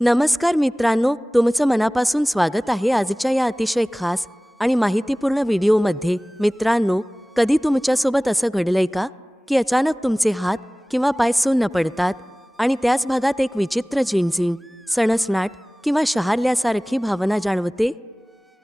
नमस्कार मित्रांनो तुमचं मनापासून स्वागत आहे आजच्या या अतिशय खास आणि माहितीपूर्ण व्हिडिओमध्ये. मित्रांनो कधी तुमच्यासोबत असं घडलंय का? की अचानक तुमचे हात किंवा पाय सुन्न पडतात आणि त्याच भागात एक विचित्र झिणझिण सणसनाट किंवा शहारल्यासारखी भावना जाणवते?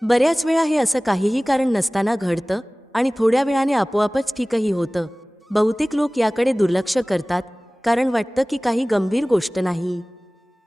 बऱ्याच वेळा हे असं काहीही कारण नसताना घडतं आणि थोड्या वेळाने आपोआपच ठीकही होतं. बहुतेक लोक याकडे दुर्लक्ष करतात कारण वाटतं की काही गंभीर गोष्ट नाही.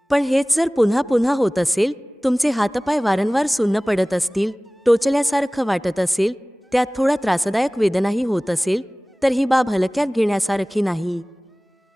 पण हेच जर पुन्हा पुन्हा होत असेल तुमचे हातपाय वारंवार सुन्न पडत असतील टोचल्यासारखं वाटत असेल त्यात थोडा त्रासदायक वेदनाही होत असेल तर ही बाब हलक्यात घेण्यासारखी नाही.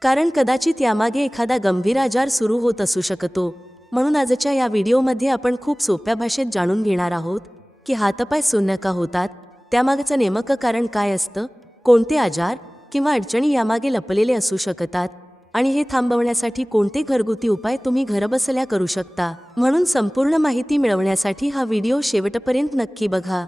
कारण कदाचित यामागे एखादा गंभीर आजार सुरू होत असू शकतो. म्हणून आजच्या या व्हिडिओमध्ये आपण खूप सोप्या भाषेत जाणून घेणार आहोत की हातपाय सुन्न का होतात त्यामागचं नेमकं कारण काय असतं कोणते आजार किंवा अडचणी यामागे लपलेले असू शकतात आणि हे थांबवण्यासाठी कोणते घरगुती उपाय तुम्ही घरबसल्या करू शकता? म्हणून संपूर्ण माहिती मिळवण्यासाठी हा व्हिडिओ शेवटपर्यंत नक्की बघा.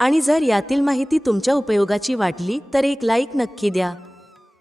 आणि जर यातील माहिती तुमच्या उपयोगाची वाटली तर एक लाईक नक्की द्या.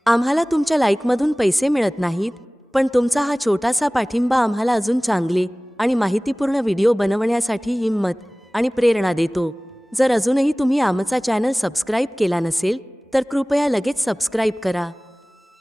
आम्हाला तुमच्या लाईकमधून पैसे मिळत नाहीत पण तुमचा हा छोटासा पाठिंबा आम्हाला अजून चांगले आणि माहितीपूर्ण व्हिडिओ बनवण्यासाठी हिंमत आणि प्रेरणा देतो. जर अजूनही तुम्ही आमचा चॅनल सबस्क्राईब केला नसेल तर कृपया लगेच सबस्क्राईब करा.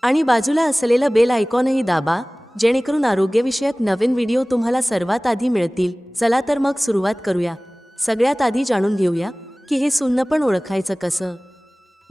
आणि बाजूला असलेलं बेल आयकॉनही दाबा जेणेकरून आरोग्यविषयक नवीन व्हिडिओ तुम्हाला सर्वात आधी मिळतील. चला तर मग सुरुवात करूया. सगळ्यात आधी जाणून घेऊया की हे सुन्न पण ओळखायचं कसं.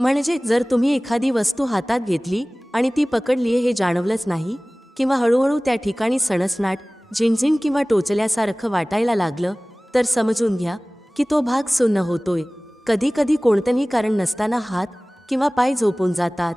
म्हणजे जर तुम्ही एखादी वस्तू हातात घेतली आणि ती पकडली हे जाणवलंच नाही किंवा हळूहळू त्या ठिकाणी सणसनाट झिणझिण किंवा टोचल्यासारखं वाटायला लागलं तर समजून घ्या की तो भाग सुन्न होतोय. कधी कधी कोणतंही कारण नसताना हात किंवा पाय झोपून जातात.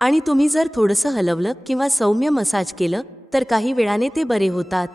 आणि तुम्ही जर थोडंसं हलवलं किंवा सौम्य मसाज केलं तर काही वेळाने ते बरे होतात.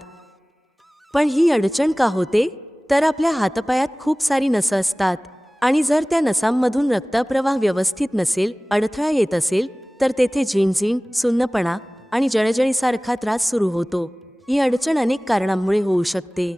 पण ही अडचण का होते? तर आपल्या हातपायात खूप सारी नसं असतात. आणि जर त्या नसांमधून रक्तप्रवाह व्यवस्थित नसेल अडथळा येत असेल तर तेथे झिणझिण सुन्नपणा आणि जळजळीसारखा त्रास सुरू होतो. ही अडचण अनेक कारणांमुळे होऊ शकते.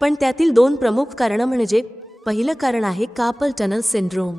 पण त्यातील दोन प्रमुख कारणं म्हणजे पहिलं कारण आहे कापल टनल सिंड्रोम.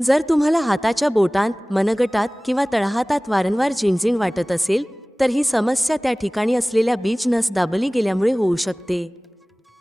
जर तुम्हाला हाताच्या बोटांत मनगटात किंवा तळहातात वारंवार झिणझिण वाटत असेल तर ही समस्या त्या ठिकाणी असलेल्या बीज नस दाबली गेल्यामुळे होऊ शकते.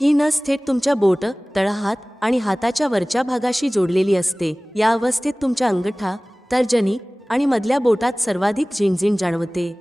ही नस थेट तुमच्या बोट तळहात आणि हाताच्या वरच्या भागाशी जोडलेली असते. या अवस्थेत तुमच्या अंगठा तर्जनी आणि मधल्या बोटात सर्वाधिक झिणझिण जाणवते.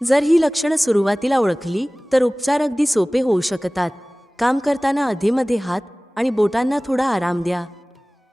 जर ही लक्षणं सुरुवातीला ओळखली तर उपचार अगदी सोपे होऊ शकतात. काम करताना अधेमध्ये हात आणि बोटांना थोडा आराम द्या.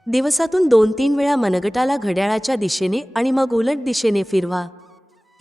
दिवसातून दोन तीन वेळा मनगटाला घड्याळाच्या दिशेने आणि मग उलट दिशेने फिरवा.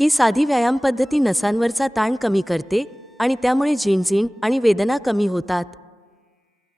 ही साधी व्यायाम पद्धती नसांवरचा ताण कमी करते आणि त्यामुळे झिणझिण आणि वेदना कमी होतात.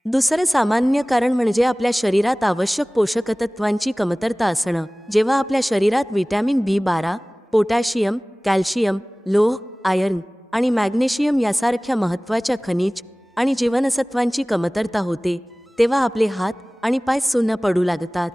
दुसरं सामान्य कारण म्हणजे आपल्या शरीरात आवश्यक पोषकतत्वांची कमतरता असणं. जेव्हा आपल्या शरीरात व्हिटॅमिन बी बारा पोटॅशियम कॅल्शियम लोह आयर्न आणि मॅग्नेशियम यासारख्या महत्त्वाच्या खनिज आणि जीवनसत्वांची कमतरता होते तेव्हा आपले हात आणि पाय सुन्न पडू लागतात.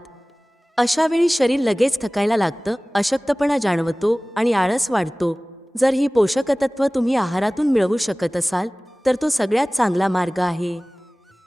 अशावेळी शरीर लगेच थकायला लागतं अशक्तपणा जाणवतो आणि आळस वाढतो. जर ही पोषकतत्व तुम्ही आहारातून मिळवू शकत असाल तर तो सगळ्यात चांगला मार्ग आहे.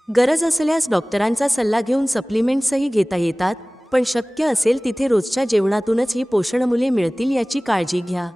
गरज असल्यास डॉक्टरांचा सल्ला घेऊन सप्लिमेंट्सही घेता येतात पण शक्य असेल तिथे रोजच्या जेवणातूनच ही पोषणमूल्ये मिळतील याची काळजी घ्या.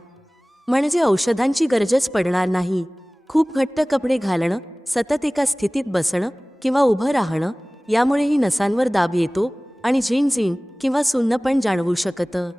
म्हणजे औषधांची गरजच पडणार नाही. खूप घट्ट कपडे घालणं सतत एका स्थितीत बसणं किंवा उभं राहणं यामुळेही नसांवर दाब येतो आणि झिणझिण किंवा सुन्न पण जाणवू शकतं.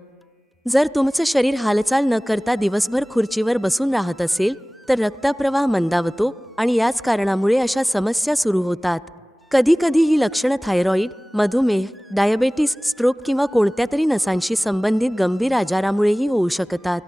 जर तुमचं शरीर हालचाल न करता दिवसभर खुर्चीवर बसून राहत असेल तर रक्तप्रवाह मंदावतो आणि याच कारणामुळे अशा समस्या सुरू होतात. कधी कधी ही लक्षणं थायरॉईड मधुमेह डायबेटीस स्ट्रोक किंवा कोणत्या तरी नसांशी संबंधित गंभीर आजारामुळेही होऊ शकतात.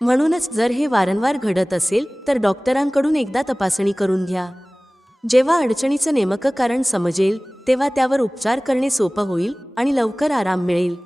म्हणूनच जर हे वारंवार घडत असेल तर डॉक्टरांकडून एकदा तपासणी करून घ्या. जेव्हा अडचणीचं नेमकं कारण समजेल तेव्हा त्यावर उपचार करणे सोपं होईल आणि लवकर आराम मिळेल.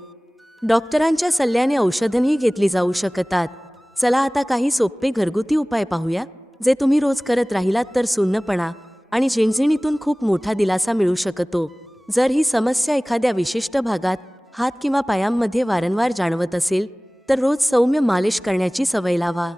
डॉक्टरांच्या सल्ल्याने औषधंही घेतली जाऊ शकतात. चला आता काही सोपे घरगुती उपाय पाहूया जे तुम्ही रोज करत राहिलात तर सुन्नपणा आणि झिणझिणीतून खूप मोठा दिलासा मिळू शकतो. जर ही समस्या एखाद्या विशिष्ट भागात हात किंवा पायांमध्ये वारंवार जाणवत असेल तर रोज सौम्य मालिश करण्याची सवय लावा.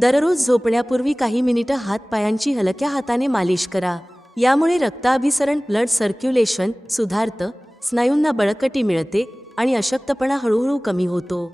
दररोज झोपण्यापूर्वी काही मिनिटं हातपायांची हलक्या हाताने मालिश करा. यामुळे रक्ताभिसरण ब्लड सर्क्युलेशन सुधारतं स्नायूंना बळकटी मिळते आणि अशक्तपणा हळूहळू कमी होतो.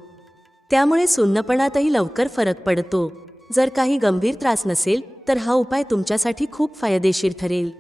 त्यामुळे सुन्नपणातही लवकर फरक पडतो. जर काही गंभीर त्रास नसेल तर हा उपाय तुमच्यासाठी खूप फायदेशीर ठरेल.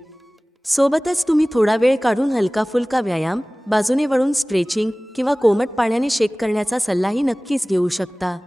सोबतच तुम्ही थोडा वेळ काढून हलका फुलका व्यायाम बाजूने वळून स्ट्रेचिंग किंवा कोमट पाण्याने शेक करण्याचा सल्लाही नक्कीच घेऊ शकता.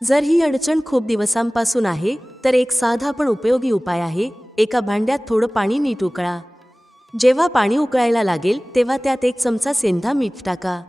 जर ही अडचण खूप दिवसांपासून आहे तर एक साधा पण उपयोगी उपाय आहे एका भांड्यात थोडं पाणी नीट उकळा. जेव्हा पाणी उकळायला लागेल तेव्हा त्यात एक चमचा सेंधा मीठ टाका.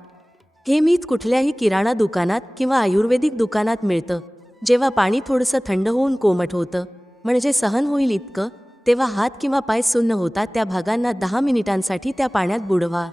हे मीठ कुठल्याही किराणा दुकानात किंवा आयुर्वेदिक दुकानात मिळतं जेव्हा पाणी थोडंसं थंड होऊन कोमट होतं म्हणजे सहन होईल इतकं तेव्हा हात किंवा पाय सुन्न होतात त्या भागांना दहा मिनिटांसाठी त्या पाण्यात बुडवा.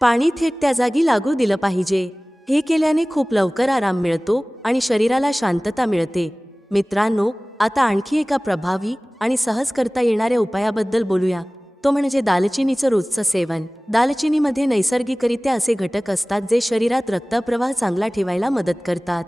पाणी थेट त्या जागी लागू दिलं पाहिजे. हे केल्याने खूप लवकर आराम मिळतो आणि शरीराला शांतता मिळते. मित्रांनो आता आणखी एका प्रभावी आणि सहज करता येणाऱ्या उपायाबद्दल बोलूया. तो म्हणजे दालचिनीचं रोजचं सेवन. दालचिनीमध्ये नैसर्गिकरित्या असे घटक असतात जे शरीरात रक्तप्रवाह चांगला ठेवायला मदत करतात.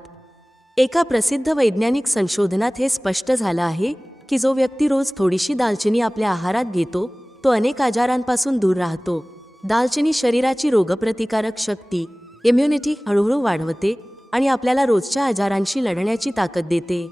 एका प्रसिद्ध वैज्ञानिक संशोधनात हे स्पष्ट झालं आहे की जो व्यक्ती रोज थोडीशी दालचिनी आपल्या आहारात घेतो तो अनेक आजारांपासून दूर राहतो. दालचिनी शरीराची रोगप्रतिकारक शक्ती इम्युनिटी हळूहळू वाढवते आणि आपल्याला रोजच्या आजारांशी लढण्याची ताकद देते.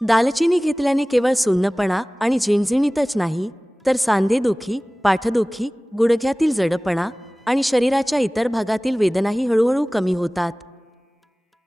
दालचिनी घेतल्याने केवळ सुन्नपणा आणि झिणझिणीतच नाही तर सांधेदुखी पाठदुखी गुडघ्यातील जडपणा आणि शरीराच्या इतर भागातील वेदनाही हळूहळू कमी होतात.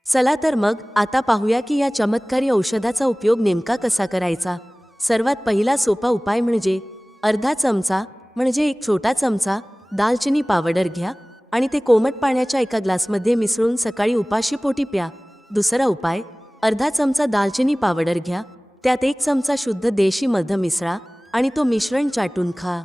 चला तर मग आता पाहूया की या चमत्कारी औषधाचा उपयोग नेमका कसा करायचा. सर्वात पहिला सोपा उपाय म्हणजे अर्धा चमचा म्हणजे एक छोटा चमचा दालचिनी पावडर घ्या आणि ते कोमट पाण्याच्या एका ग्लासमध्ये मिसळून सकाळी उपाशीपोटी प्या. दुसरा उपाय अर्धा चमचा दालचिनी पावडर घ्या. त्यात एक चमचा शुद्ध देशी मध मिसळा आणि तो मिश्रण चाटून खा.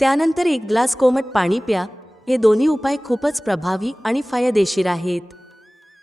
त्यानंतर एक ग्लास कोमट पाणी प्या. हे दोन्ही उपाय खूपच प्रभावी आणि फायदेशीर आहेत.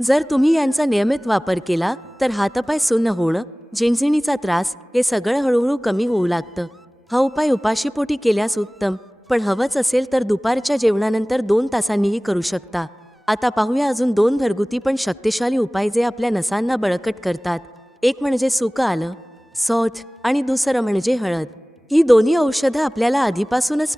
जर तुम्ही यांचा नियमित वापर केला तर हातपाय सुन्न होणं झिणझिणीचा त्रास हे सगळं हळूहळू कमी होऊ लागतं. हा उपाय उपाशीपोटी केल्यास उत्तम. पण हवंच असेल तर दुपारच्या जेवणानंतर दोन तासांनीही करू शकता. आता पाहूया अजून दोन घरगुती पण शक्तिशाली उपाय जे आपल्या नसांना बळकट करतात. एक म्हणजे सुकं आलं सॉल्ट आणि दुसरं म्हणजे हळद. ही दोन्ही औषधं आपल्याला आधीपासूनच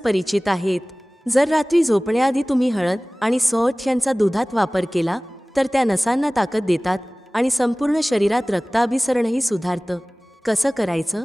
परिचित आहेत. जर रात्री झोपण्याआधी तुम्ही हळद आणि सॉल्ट यांचा दुधात वापर केला तर त्या नसांना ताकद देतात आणि संपूर्ण शरीरात रक्ताभिसरणही सुधारतं. कसं करायचं?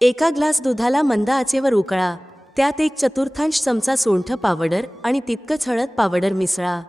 एका ग्लास दुधाला मंद आचेवर उकळा. त्यात एक चतुर्थांश चमचा सोंठ पावडर आणि तितकंच हळद पावडर मिसळा.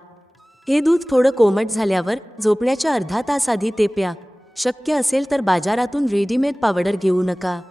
हे दूध थोडं कोमट झाल्यावर झोपण्याच्या अर्धा तास आधी ते प्या शक्य असेल तर बाजारातून रेडीमेड पावडर घेऊ नका.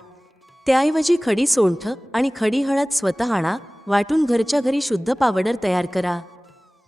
त्याऐवजी खडी सोंठ आणि खडी हळद स्वतः आणा वाटून घरच्या घरी शुद्ध पावडर तयार करा.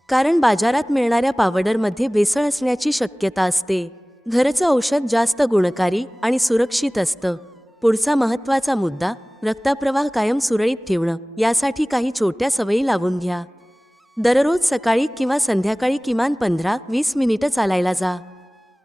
कारण बाजारात मिळणाऱ्या पावडरमध्ये भेसळ असण्याची शक्यता असते. घरचं औषध जास्त गुणकारी आणि सुरक्षित असतं. पुढचा महत्त्वाचा मुद्दा रक्तप्रवाह कायम सुरळीत ठेवणं यासाठी काही छोट्या सवयी लावून घ्या. दररोज सकाळी किंवा संध्याकाळी किमान पंधरा वीस मिनिटं चालायला जा.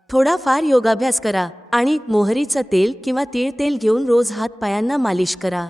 थोडाफार योगाभ्यास करा आणि मोहरीचं तेल किंवा तीळ तेल घेऊन रोज हात पायांना मालिश करा.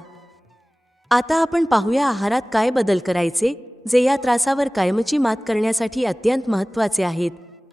आता आपण पाहूया आहारात काय बदल करायचे जे या त्रासावर कायमची मात करण्यासाठी अत्यंत महत्त्वाचे आहेत.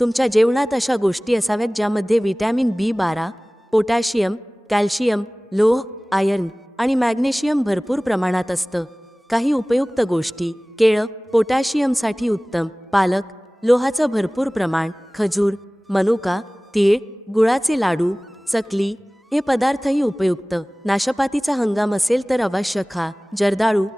तुमच्या जेवणात अशा गोष्टी असाव्यात ज्यामध्ये विटॅमिन बी बारा पोटॅशियम कॅल्शियम लोह आयर्न आणि मॅग्नेशियम भरपूर प्रमाणात असतं. काही उपयुक्त गोष्टी केळं पोटॅशियमसाठी उत्तम पालक लोहाचं भरपूर प्रमाण खजूर मनुका तीळ गुळाचे लाडू चकली हे पदार्थही उपयुक्त. नाशपातीचा हंगाम असेल तर अवश्य खा. जर्दाळू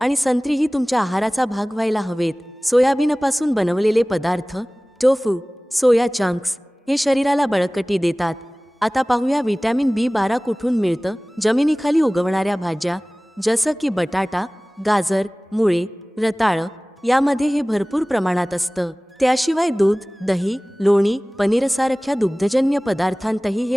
आणि संत्रीही तुमच्या आहाराचा भाग व्हायला हवेत. सोयाबीनपासून बनवलेले पदार्थ टोफू सोया चंक्स हे शरीराला बळकटी देतात. आता पाहूया व्हिटॅमिन बी बारा कुठून मिळतं? जमिनीखाली उगवणाऱ्या भाज्या जसं की बटाटा गाजर मुळे रताळं यामध्ये हे भरपूर प्रमाणात असतं. त्याशिवाय दूध दही लोणी पनीरसारख्या दुग्धजन्य पदार्थांतही हे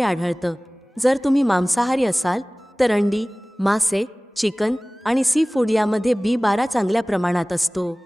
आढळतं. जर तुम्ही मांसाहारी असाल तर अंडी मासे चिकन आणि सी फूड यामध्ये बी बारा चांगल्या प्रमाणात असतो.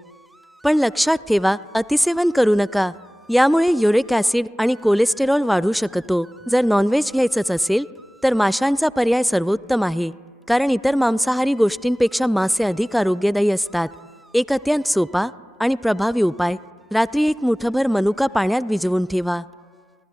पण लक्षात ठेवा अतिसेवन करू नका. यामुळे युरिक ॲसिड आणि कोलेस्टेरॉल वाढू शकतो. जर नॉनव्हेज घ्यायचंच असेल तर माशांचा पर्याय सर्वोत्तम आहे. कारण इतर मांसाहारी गोष्टींपेक्षा मासे अधिक आरोग्यदायी असतात. एक अत्यंत सोपा आणि प्रभावी उपाय रात्री एक मुठभर मनुका पाण्यात भिजवून ठेवा.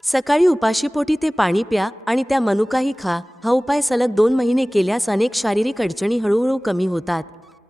सकाळी उपाशीपोटी ते पाणी प्या आणि त्या मनुकाही खा. हा उपाय सलग दोन महिने केल्यास अनेक शारीरिक अडचणी हळूहळू कमी होतात.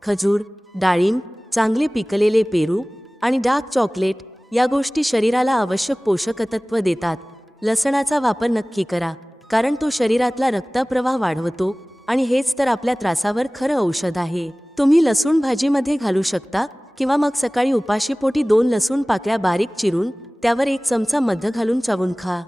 खजूर डाळिंब चांगले पिकलेले पेरू आणि डार्क चॉकलेट या गोष्टी शरीराला आवश्यक पोषकतत्व देतात. लसणाचा वापर नक्की करा कारण तो शरीरातला रक्तप्रवाह वाढवतो आणि हेच तर आपल्या त्रासावर खरं औषध आहे. तुम्ही लसूण भाजीमध्ये घालू शकता किंवा मग सकाळी उपाशीपोटी दोन लसूण पाकळ्या बारीक चिरून त्यावर एक चमचा मध घालून चावून खा.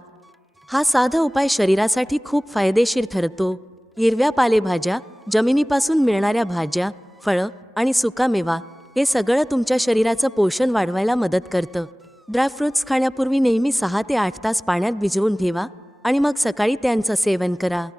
हा साधा उपाय शरीरासाठी खूप फायदेशीर ठरतो. हिरव्या पालेभाज्या जमिनीपासून मिळणाऱ्या भाज्या फळं आणि सुकामेवा हे सगळं तुमच्या शरीराचं पोषण वाढवायला मदत करतं. ड्रायफ्रुट्स खाण्यापूर्वी नेहमी सहा ते आठ तास पाण्यात भिजवून ठेवा आणि मग सकाळी त्यांचं सेवन करा.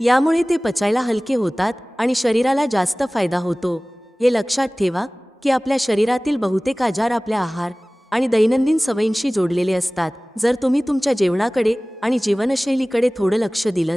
यामुळे ते पचायला हलके होतात आणि शरीराला जास्त फायदा होतो. हे लक्षात ठेवा की आपल्या शरीरातील बहुतेक आजार आपल्या आहार आणि दैनंदिन सवयींशी जोडलेले असतात. जर तुम्ही तुमच्या जेवणाकडे आणि जीवनशैलीकडे थोडं लक्ष दिलं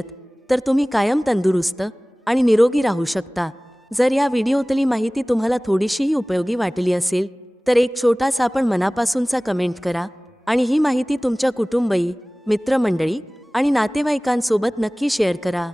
तर तुम्ही कायम तंदुरुस्त आणि निरोगी राहू शकता. जर या व्हिडिओतली माहिती तुम्हाला थोडीशीही उपयोगी वाटली असेल तर एक छोटासा आपण मनापासूनचा कमेंट करा आणि ही माहिती तुमच्या कुटुंबई मित्रमंडळी आणि नातेवाईकांसोबत नक्की शेअर करा.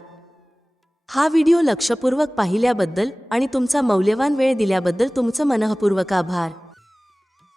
हा व्हिडिओ लक्षपूर्वक पाहिल्याबद्दल आणि तुमचा मौल्यवान वेळ दिल्याबद्दल तुमचं मनःपूर्वक आभार.